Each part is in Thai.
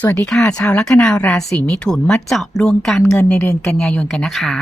สวัสดีค่ะ ชาวลัคนาราศีมิถุนมาเจาะดวงการเงินในเดือนกันยายนกันนะคะ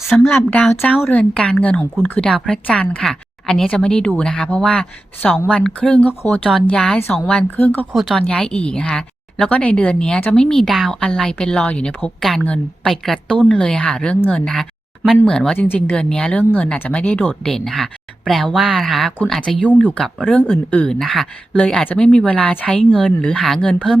สำหรับดาวเจ้าเรือนการเงินของคุณคือดาวพระจันทร์ค่ะ อันนี้จะไม่ได้ดูนะคะ เพราะว่า 2 วันครึ่งก็โคจรย้าย 2 วันครึ่งก็โคจรย้ายอีกนะคะแล้วก็ในเดือนนี้จะไม่มีดาวอะไรเป็นรออยู่ในภพการเงินไปกระตุ้นเลยค่ะ เรื่องเงินนะคะ มันเหมือนว่าจริง ๆ เดือนนี้เรื่องเงินอาจจะไม่ได้โดดเด่นนะคะแปลว่านะคะคุณอาจจะยุ่งอยู่กับเรื่องอื่น ๆนะคะ เลยอาจจะไม่มีเวลาใช้เงินหรือหาเงินเพิ่ม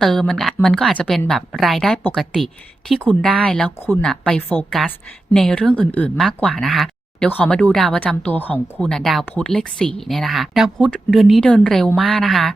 เติมมันมันก็อาจจะเป็นแบบรายได้ปกติที่คุณได้แล้วคุณอะไปโฟกัส ในเรื่องอื่น ๆ มากกว่านะคะเดี๋ยวขอมาดูดาวประจำตัวของคุณอะดาวพุธเลขสี่เนี่ยนะคะ ดาวพุธเดือนนี้เดินเร็วมากนะคะ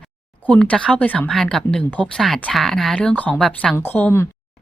คุณจะเข้าไปสัมพันธ์กับหนึ่งภพศาสตร์ชะนะะเรื่องของแบบสังคม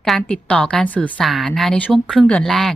การติดต่อการสื่อสารนะคะในช่วงครึ่งเดือนแรก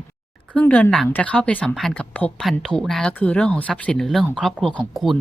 ครึ่งเดือนหลังจะเข้าไปสัมพันธ์กับภพพันธุนะก็คือเรื่องของทรัพย์สินหรือเรื่องของครอบครัวของคุณ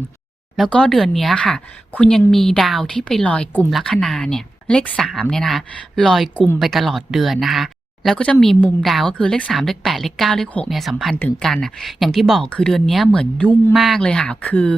แล้วก็เดือนนี้ค่ะ คุณยังมีดาวที่ไปลอยกลุ่มลัคนาเนี่ย เลขสามเนี่ยนะคะลอยกลุ่มไปตลอดเดือนนะคะ แล้วก็จะมีมุมดาวก็คือเลขสามเลขแปดเลขเก้าเลขหกเนี่ยสัมพันธ์ถึงกันอะอย่างที่บอกคือเดือนนี้เหมือนยุ่งมากเลยค่ะ คือ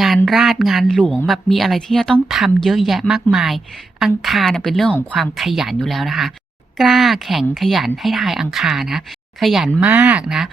งานราชงานหลวงแบบมีอะไรที่จะต้องทำเยอะแยะมากมาย อังคารเนี่ยเป็นเรื่องของความขยันอยู่แล้วนะคะ กล้าแข็งขยันให้ทายอังคารนะ ขยันมากนะ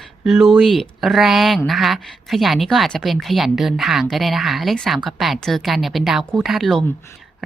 ลุยแรงนะคะ ขยันนี่ก็อาจจะเป็นขยันเดินทางก็ได้นะคะ เลข 3 กับ 8 เจอกันเนี่ยเป็นดาวคู่ธาตุลม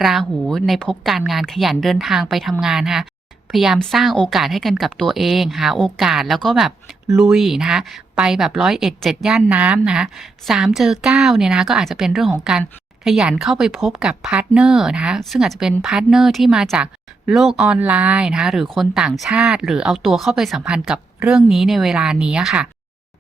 ราหูในภพการงานขยันเดินทางไปทำงานนะคะพยายามสร้างโอกาสให้กันกับตัวเอง หาโอกาสแล้วก็แบบลุยนะคะ ไปแบบร้อยเอ็ดเจ็ดย่านน้ำนะสามเจอเก้าเนี่ยนะก็อาจจะเป็นเรื่องของการขยันเข้าไปพบกับพาร์ทเนอร์นะคะซึ่งอาจจะเป็นพาร์ทเนอร์ที่มาจากโลกออนไลน์นะคะหรือคนต่างชาติ หรือเอาตัวเข้าไปสัมพันธ์กับ เรื่องนี้ในเวลานี้ค่ะ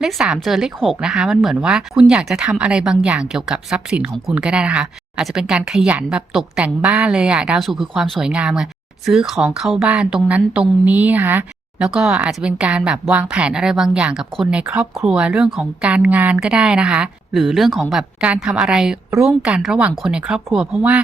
เลข 3 เจอเลข6นะคะ มันเหมือนว่าคุณอยากจะทำอะไรบางอย่างเกี่ยวกับทรัพย์สินของคุณก็ได้นะคะ อาจจะเป็นการขยันแบบตกแต่งบ้านเลยอะดาวศุกร์คือความสวยงามไงซื้อของเข้าบ้านตรงนั้นตรงนี้นะคะแล้วก็อาจจะเป็นการแบบวางแผนอะไรบางอย่างกับคนในครอบครัวเรื่องของการงานก็ได้นะคะ หรือเรื่องของแบบการทำอะไรร่วมกันระหว่างคนในครอบครัว เพราะว่า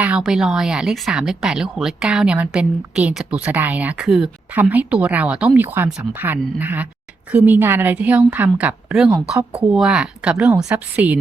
ดาวไปลอยอะเลข 3 เลข 8 เลข 6 เลข9เนี่ยมันเป็นเกณฑ์จตุสดายนะคือ ทำให้ตัวเราอะต้องมีความสัมพันธ์นะคะ คือมีงานอะไรที่ต้องทำกับเรื่องของครอบครัว กับเรื่องของทรัพย์สิน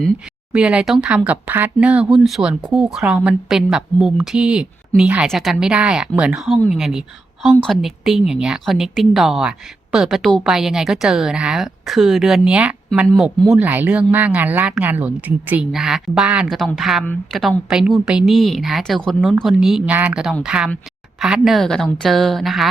มีอะไรต้องทำกับพาร์ทเนอร์หุ้นส่วนคู่ครองมันเป็นแบบมุมที่หนีหายจากกันไม่ได้อะเหมือนห้องยังไงดีห้อง connecting อย่างเงี้ย connecting door อะเปิดประตูไปยังไงก็เจอนะคะ คือเดือนเนี้ยมันหมกมุ่นหลายเรื่องมากงานลาดงานหลนจริง ๆ นะคะ บ้านก็ต้องทำก็ต้องไปนู่นไปนี่นะคะ เจอคนนู้นคนนี้งานก็ต้องทำพาร์ทเนอร์ก็ต้องเจอนะคะ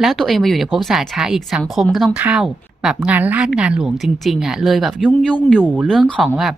แล้วตัวเองมาอยู่ในภพศาสช้าอีกสังคมก็ต้องเข้า แบบงานลาดงานหลวงจริง ๆอะ่ะเลยแบบยุ่งยุ่งอยู่เรื่องของแบบ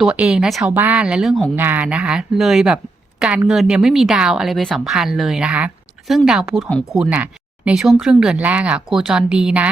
ตัวเองนะชาวบ้านและเรื่องของงานนะคะ เลยแบบการเงินเนี่ยไม่มีดาวอะไรไปสัมพันธ์เลยนะคะ ซึ่งดาวพุธของคุณน่ะ ในช่วงครึ่งเดือนแรกอะ่ะโคจรดีนะ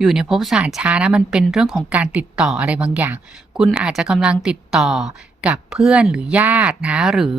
อยู่ในภพศาสตร์ช้านะมันเป็นเรื่องของการติดต่ออะไรบางอย่าง คุณอาจจะกำลังติดต่อกับเพื่อนหรือญาตินะ หรือ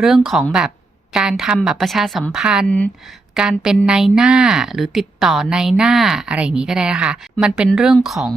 เรื่องของแบบการทำแบบประชาสัมพันธ์ การเป็นในายหน้าหรือติดต่อในายหน้าอะไรอย่างนี้ก็ได้นะคะ มันเป็นเรื่องของ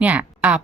เนี่ย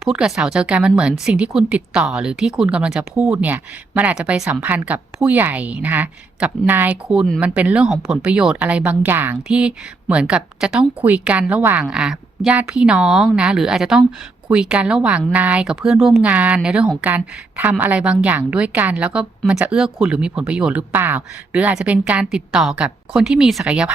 พูดกับเสาเจอกันมันเหมือนสิ่งที่คุณติดต่อหรือที่คุณกำลังจะพูดเนี่ยมันอาจจะไปสัมพันธ์กับผู้ใหญ่นะคะกับนายคุณมันเป็นเรื่องของผลประโยชน์อะไรบางอย่างที่เหมือนกับจะต้องคุยกันระหว่างอะญาติพี่น้องนะหรืออาจจะต้องคุยกันระหว่างนายกับเพื่อนร่วมงาน ในเรื่องของการทำอะไรบางอย่างด้วยกัน แล้วก็มันจะเอื้อคุณหรือมีผลประโยชน์หรือเปล่า หรืออาจจะเป็นการติดต่อกับคนที่มีศักยภ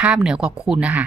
าพเหนือกว่าคุณนะคะ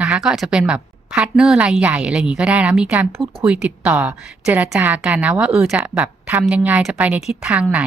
นะคะก็อาจจะเป็นแบบาร์ทเนอร์รายใหญ่อะไรอย่างนี้ก็ได้นะ มีการพูดคุยติดต่อเจรจากันนะว่าเออจะแบบทำยังไงจะไปในทิศทางไหน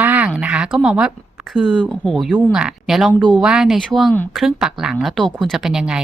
บ้างนะคะ ก็มองว่าคือโหยุ่งอะ่ะเดี๋ยวลองดูว่าในช่วงครึ่งปักหลังแล้วตัวคุณจะเป็นยังไง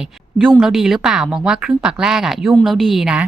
ยุ่งแล้วดีหรือเปล่ามองว่าครึ่งปักแรกอะ่ะ ยุ่งแล้วดีนะ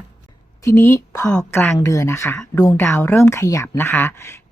ทีนี้พอกลางเดือนนะคะ ดวงดาวเริ่มขยับนะคะ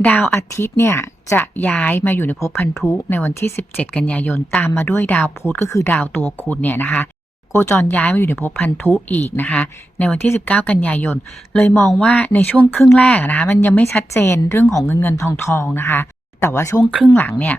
ดาวอาทิตย์เนี่ยจะย้ายมาอยู่ในภพพันธุในวันที่ 17 กันยายนตามมาด้วยดาวพุธก็คือดาวตัวคุณเนี่ยนะคะ โคจรย้ายมาอยู่ในภพพันธุอีกนะคะ ในวันที่ 19 กันยายน เลยมองว่าในช่วงครึ่งแรกนะคะมันยังไม่ชัดเจนเรื่องของเงินเงินทองทองนะคะ แต่ว่าช่วงครึ่งหลังเนี่ย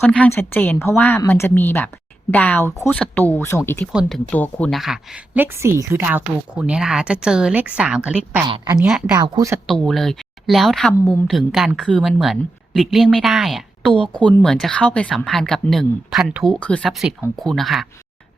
ค่อนข้างชัดเจน เพราะว่ามันจะมีแบบดาวคู่ศัตรูส่งอิทธิพลถึงตัวคุณนะคะ เลขสี่คือดาวตัวคุณเนี่ยนะคะ จะเจอเลขสามกับเลขแปดอันเนี้ยดาวคู่ศัตรูเลย แล้วทำมุมถึงกันคือมันเหมือนหลีกเลี่ยงไม่ได้อะตัวคุณเหมือนจะเข้าไปสัมพันธ์กับหนึ่งพันธุคือทรัพย์สินของคุณนะคะ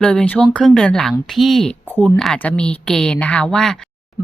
เลยเป็นช่วงครึ่งเดือนหลังที่คุณอาจจะมีเกณฑ์นะคะว่า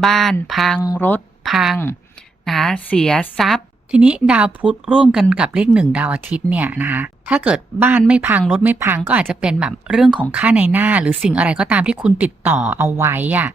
บ้านพังรถพังนะคะเสียทรัพย์ ทีนี้ดาวพุธร่วมกันกับเลขหนึ่งดาวอาทิตย์เนี่ยนะคะถ้าเกิดบ้านไม่พังรถไม่พังก็อาจจะเป็นแบบเรื่องของค่าในหน้า หรือสิ่งอะไรก็ตามที่คุณติดต่อเอาไว้อะ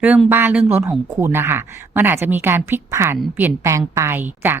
เรื่องบ้านเรื่องรถของคุณนะคะมันอาจจะมีการพลิกผันเปลี่ยนแปลงไปจาก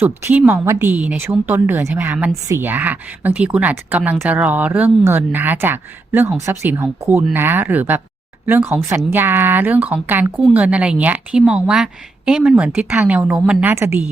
จุดที่มองว่าดีในช่วงต้นเดือนใช่ไหมคะมันเสียค่ะ บางทีคุณอาจจะกำลังจะรอเรื่องเงินนะคะจากเรื่องของทรัพย์สินของคุณนะ หรือแบบเรื่องของสัญญาเรื่องของการกู้เงินอะไรอย่างเงี้ย ที่มองว่า เอ๊ะมันเหมือนทิศทางแนวโน้มมันน่าจะดี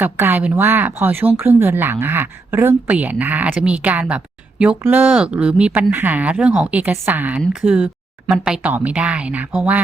กับกลายเป็นว่าพอช่วงครึ่งเดือนหลังอะค่ะเรื่องเปลี่ยนนะคะอาจจะมีการแบบยกเลิกหรือมีปัญหาเรื่องของเอกสารคือมันไปต่อไม่ได้นะ เพราะว่า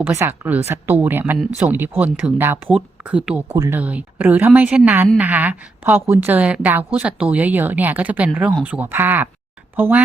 อุปสรรคหรือศัตรูเนี่ยมันส่งอิทธิพลถึงดาวพุธคือตัวคุณเลย หรือถ้าไม่เช่นนั้นนะคะ พอคุณเจอดาวคู่ศัตรูเยอะๆเนี่ยก็จะเป็นเรื่องของสุขภาพ เพราะว่า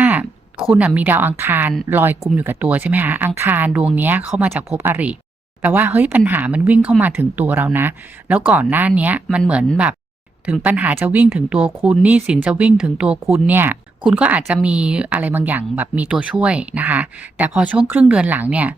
คุณมีดาวอังคารลอยกลุ่มอยู่กับตัวใช่ไหมคะอังคารดวงนี้เข้ามาจากภพอริแปลว่าเฮ้ยปัญหามันวิ่งเข้ามาถึงตัวเรานะ แล้วก่อนหน้าเนี้ยมันเหมือนแบบถึงปัญหาจะวิ่งถึงตัวคุณหนี้สินจะวิ่งถึงตัวคุณเนี่ย คุณก็อาจจะมีอะไรบางอย่างแบบมีตัวช่วยนะคะ แต่พอช่วงครึ่งเดือนหลังเนี่ย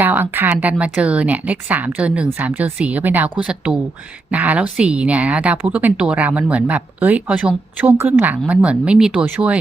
ดาวอังคารดันมาเจอเนี่ยเลขสามเจอหนึ่งสามเจอสี่ก็เป็นดาวคู่ศัตรูนะคะแล้วสี่เนี่ยนะดาวพุธก็เป็นตัวเรา มันเหมือนแบบ เอ้ย พอช่วงช่วงครึ่งหลังมันเหมือนไม่มีตัวช่วย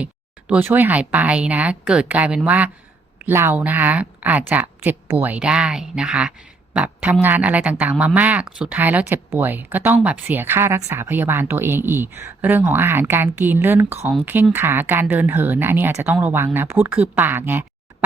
ตัวช่วยหายไปนะ เกิดกลายเป็นว่าเรานะคะอาจจะเจ็บป่วยได้นะคะ แบบทำงานอะไรต่างๆ มามากสุดท้ายแล้วเจ็บป่วย ก็ต้องแบบเสียค่ารักษาพยาบาลตัวเองอีก เรื่องของอาหารการกินเรื่องของเข่งขาการเดินเหินนะอันนี้อาจจะต้องระวังนะพูดคือปากไง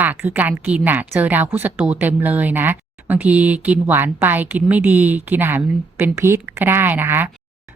ปากคือการกินน่ะเจอดาวคู่ศัตรูเต็มเลยนะ บางทีกินหวานไปกินไม่ดี กินอาหารเป็นพิษก็ได้นะคะ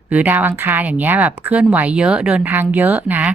หรือดาวอังคารอย่างเงี้ยแบบเคลื่อนไหวเยอะเดินทางเยอะนะ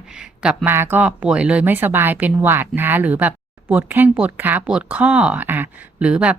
กลับมาก็ป่วยเลยไม่สบายเป็นหวัดนะคะหรือแบบปวดแข้งปวดขาปวดข้ออะหรือแบบ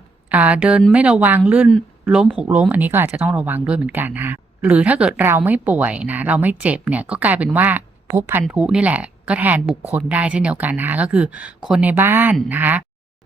เดินไม่ระวังลื่นล้มหกล้ม อันนี้ก็อาจจะต้องระวังด้วยเหมือนกันนะคะหรือถ้าเกิดเราไม่ป่วยนะ เราไม่เจ็บเนี่ยก็กลายเป็นว่าภพพันธุนี่แหละ ก็แทนบุคคลได้เช่นเดียวกันนะคะก็คือคนในบ้านนะคะ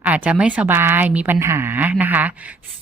อาจจะไม่สบายมีปัญหานะคะ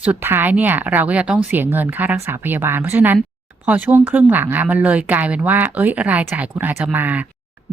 สุดท้ายเนี่ยเราก็จะต้องเสียเงินค่ารักษาพยาบาล เพราะฉะนั้นพอช่วงครึ่งหลังอะมันเลยกลายเป็นว่า เอ้ย รายจ่ายคุณอาจจะมา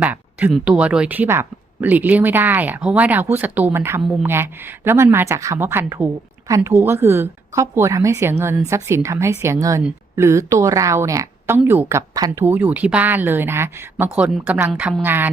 แบบถึงตัวโดยที่แบบหลีกเลี่ยงไม่ได้อะเพราะว่าดาวคู่ศัตรูมันทำมุมไงแล้วมันมาจากคำว่าพันธุพันธุก็คือ ครอบครัวทำให้เสียเงิน ทรัพย์สินทำให้เสียเงิน หรือตัวเราเนี่ย ต้องอยู่กับพันธุอยู่ที่บ้านเลยนะคะบางคนกำลังทำงาน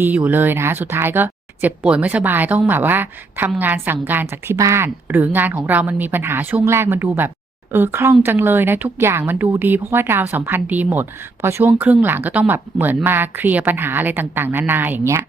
ดีๆ อยู่เลยนะคะสุดท้ายก็เจ็บป่วยไม่สบายต้องแบบว่าทำงานสั่งการจากที่บ้าน หรืองานของเรามันมีปัญหาช่วงแรกมันดูแบบเออคล่องจังเลยนะทุกอย่างมันดูดีเพราะว่าดาวสัมพันธ์ดีหมด พอช่วงครึ่งหลังก็ต้องแบบเหมือนมาเคลียร์ปัญหาอะไรต่างๆ นานาอย่างเงี้ย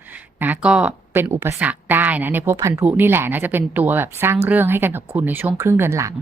นะก็เป็นอุปสรรคได้นะในพวกพันธุนี่แหละนะจะเป็นตัวแบบสร้างเรื่องให้กันกับคุณในช่วงครึ่งเดือนหลัง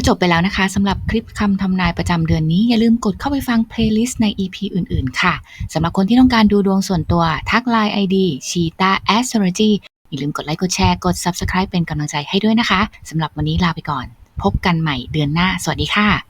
ก็จบไปแล้วนะคะสำหรับคลิปคำทำนายประจำเดือนนี้ อย่าลืมกดเข้าไปฟังเพลย์ลิสต์ใน EP อื่น ๆ ค่ะสำหรับคนที่ต้องการดูดวงส่วนตัว ทักไลน์ ID Cheetah Astrology อย่าลืมกดไลค์กดแชร์กด Subscribe เป็นกำลังใจให้ด้วยนะคะสำหรับวันนี้ลาไปก่อน พบกันใหม่เดือนหน้า สวัสดีค่ะ